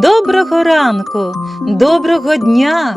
Доброго ранку, доброго дня.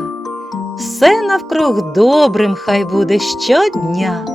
Все навкруг добрим хай буде щодня.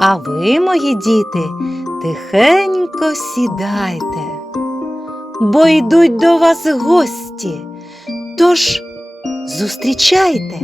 А ви, мої діти, тихенько сідайте, бо йдуть до вас гості, тож зустрічайте.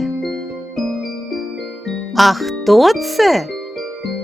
А хто це?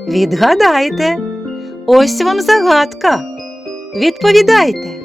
Відгадайте. Ось вам загадка. Відповідайте.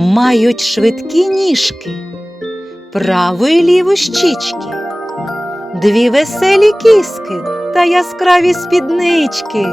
Мають швидкі ніжки, праву і ліву щічки, дві веселі кіски та яскраві спіднички.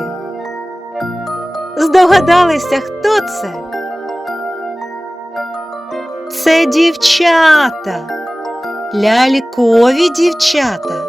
Здогадалися, хто це? Це дівчата, лялькові дівчата.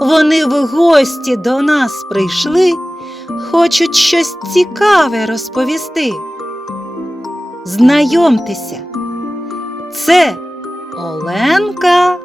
Вони в гості до нас прийшли, хочуть щось цікаве розповісти. Знайомтеся, це Оленка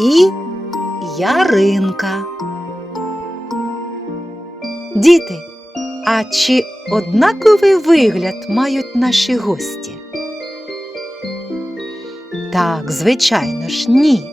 і Яринка. Діти, а чи однаковий вигляд мають наші гості? Так, звичайно ж, ні.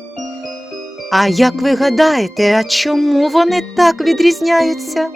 А як ви гадаєте, а чому вони так відрізняються?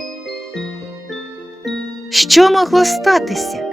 Що могло статися?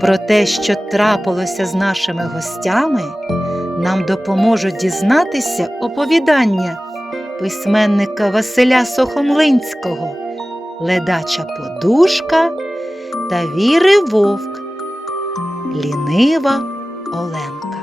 Про те, що трапилося з нашими гостями, нам допоможуть дізнатися оповідання письменника Василя Сухомлинського, ледача подушка та віри вовк, лінива Оленка.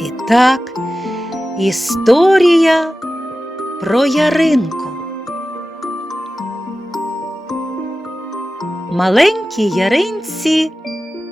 І так, історія про Яринку. Маленькій яринці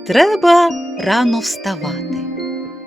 треба рано вставати,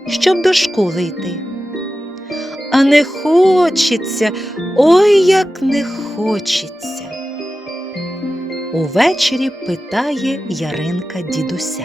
щоб до школи йти. А не хочеться, ой як не хочеться. Увечері питає Яринка дідуся.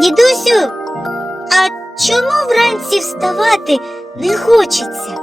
Дідусю, а чому вранці вставати не хочеться?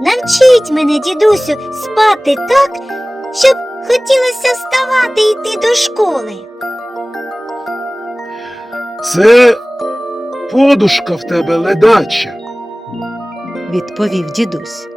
Навчіть мене, дідусю, спати так, щоб хотілося вставати і йти до школи. Це подушка в тебе ледача. відповів дідусь.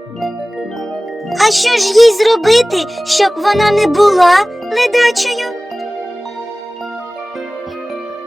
А що ж їй зробити, щоб вона не була ледачою?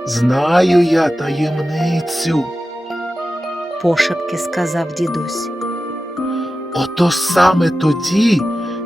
Знаю я таємницю. пошепки сказав дідусь. Ото саме тоді,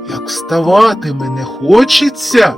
як вставатиме не хочеться,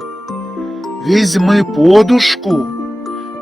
візьми подушку,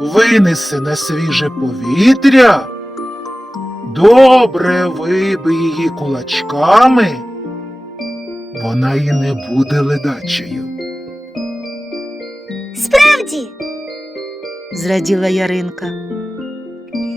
винеси на свіже повітря, добре вибий її кулачками, вона і не буде ледачою. Справді, Зраділа Яринка.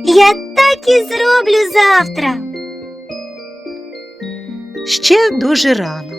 я так і зроблю завтра. Ще дуже рано,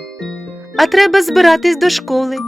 а треба збиратись до школи.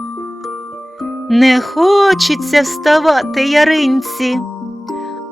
Не хочеться вставати яринці,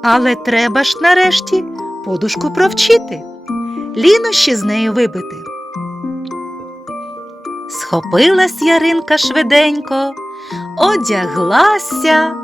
але треба ж нарешті подушку провчити, лінощі з нею вибити. Схопилась Яринка швиденько, одяглася,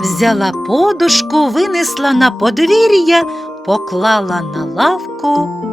взяла подушку, винесла на подвір'я, поклала на лавку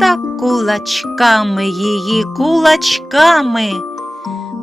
та кулачками її кулачками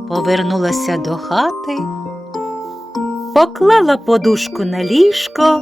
повернулася до хати, поклала подушку на ліжко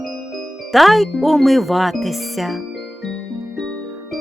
та й умиватися.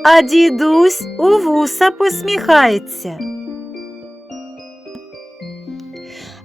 А дідусь у вуса посміхається.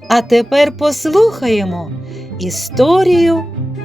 А тепер послухаємо історію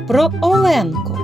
про Оленку.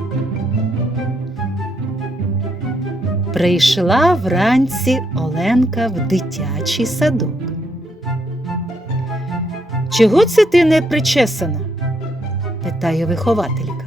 Прийшла вранці Оленка в дитячий садок. Чого це ти не причесана? питає вихователька.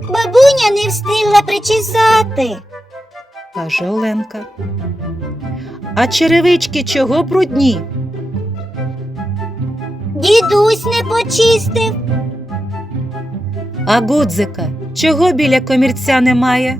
Бабуня не встигла причесати. каже Оленка. А черевички чого брудні? Дідусь не почистив. А гудзика чого біля комірця немає?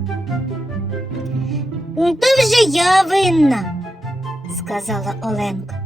То вже я винна, сказала Оленка.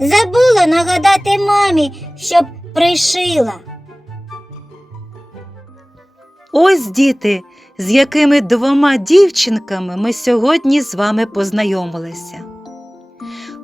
Забула нагадати мамі, щоб пришила. Ось діти, з якими двома дівчинками ми сьогодні з вами познайомилися.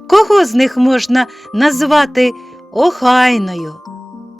Кого з них можна назвати охайною,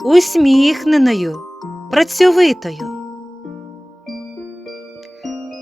усміхненою, працьовитою?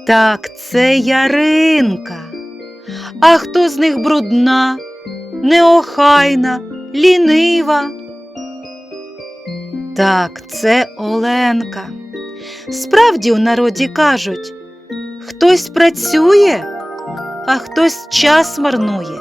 Так, це Яринка. А хто з них брудна, неохайна, лінива? Так, це Оленка. Справді у народі кажуть, хтось працює, а хтось час марнує.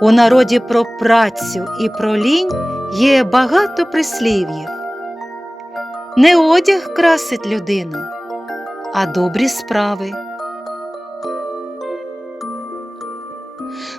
У народі про працю і про лінь є багато прислів'їв. Не одяг красить людину, а добрі справи.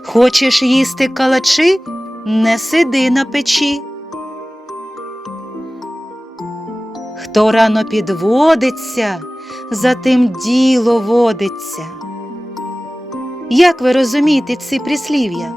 Хочеш їсти калачі, не сиди на печі. Хто рано підводиться, за тим діло водиться. Як ви розумієте ці прислів'я?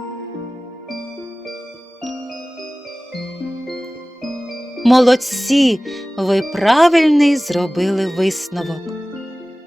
Молодці, ви правильний зробили висновок.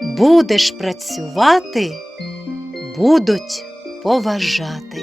Будеш працювати, будуть поважати.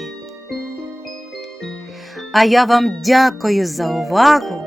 А я вам дякую за увагу.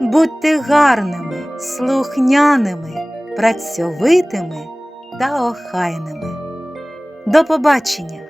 Будьте гарними, слухняними, працьовитими та охайними. До побачення!